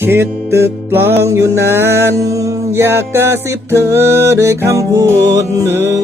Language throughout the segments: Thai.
คิดตึกตรองอยู่นาน อยากกระซิบเธอด้วยคำพูดหนึ่ง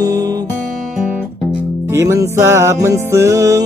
ที่มันซาบมันซึ้ง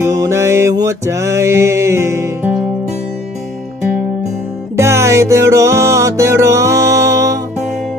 อยู่ในหัวใจ ได้แต่รอแต่รอ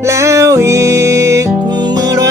แล้วอีกเมื่อไร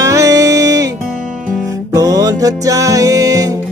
โปรดเธอใจ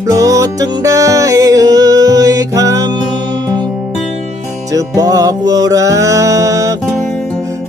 โปรดจังได้เอ่ย จะบอกว่ารัก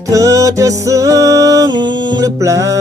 เธอจะซึ้งหรือเปล่า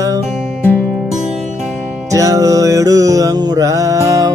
จะเอ่ยเรื่องราว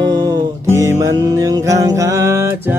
ที่มันยังค้างคาใจ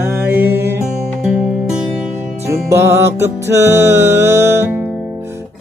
จะบอกกับเธอ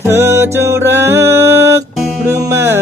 เธอจะรักหรือไม่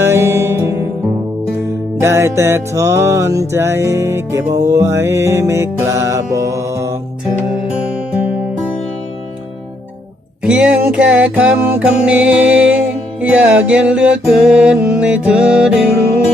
ได้แต่ทอนใจเก็บเอาไว้ไม่กล้าบอกเธอ พียงแค่คำคำนี้ อยากเย็นเหลือเกินให้เธอได้รู้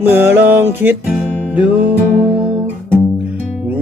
เมื่อลองคิดดู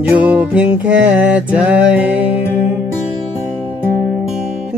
อยู่เพียงแค่ใจ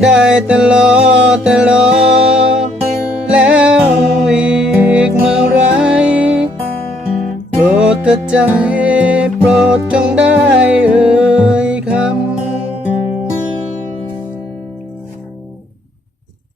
ได้แต่รอแต่รอ แล้วอีกเมื่อไรโปรดเธอใจ โปรดจงได้